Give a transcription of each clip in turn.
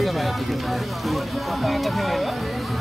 पाएको थियो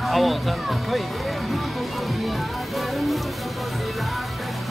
अब हुन्छ नि त खोइ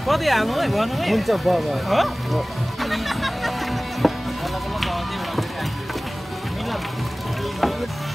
कति हाल्नु है भन्नु है हुन्छ?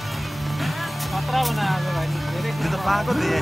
खतरा बनाएको भाइ धेरै त पाएको थिएँ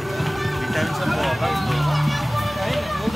भिटामिन सब होला होइन दुध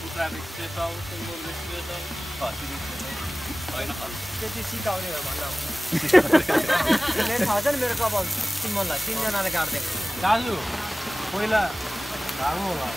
कुखुरा बिस्केछ सुँगुर बिस्केछ खसी बिस्केछ होइन त्यति सिकाउने हो भन्दा मेरो थाहा छ नि मेरो कपाल सिम्बललाई तिनजनाले काटिदिएको दाजु पहिला भागो होला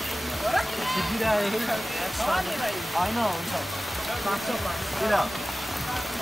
सिद्धिरहेको होइन हुन्छ पाँच सौ पाँच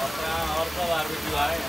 अर्का अर्को बारबेक्यू आयो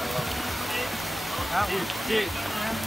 के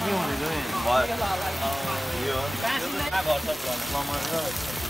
हुँदैछ नि भयो यो घर सब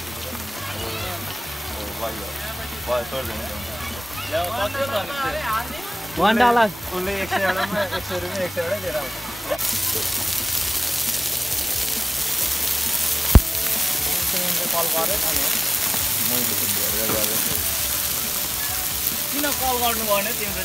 वान डलर उसले एक सय एउटामा एक सय रुपियाँ एक सय दिएर आउँछ किन कल गर्नु भने तिम्रो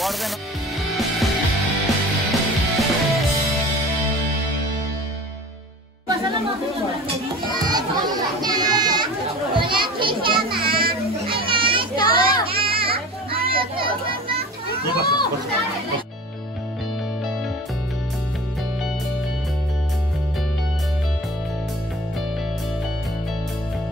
पर्दैन।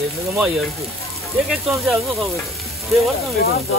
हेर्नुको म हेर्छु एक एक चम्चा सबैको त्यही भएर त मिठो हुन्छ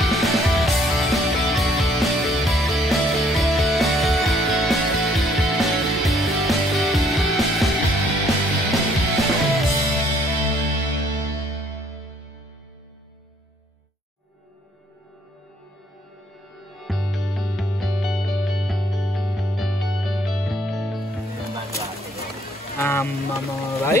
आम्मामा भाइ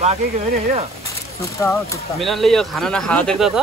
पाकेको हो नि होइन सुक्खा हो सुक्खा मिलनले यो खाना नखाएको देख्दा त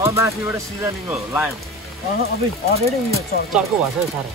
अब माथिबाट सिजनिङ हो लाइम अब अलरेडी उयो छ चर्को भएको छ साह्रो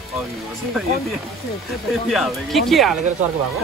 के के हालेर चर्को भएको।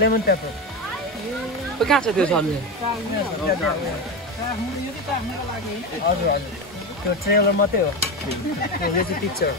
लेमन पेपर कहाँ छ त्यो चल्ने हजुर हजुर त्यो ट्रेलर मात्रै हो यो चाहिँ पिक्चर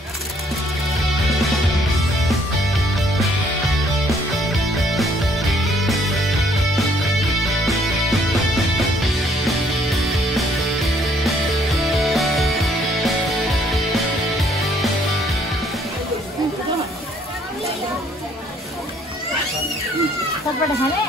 सब बड़ा है?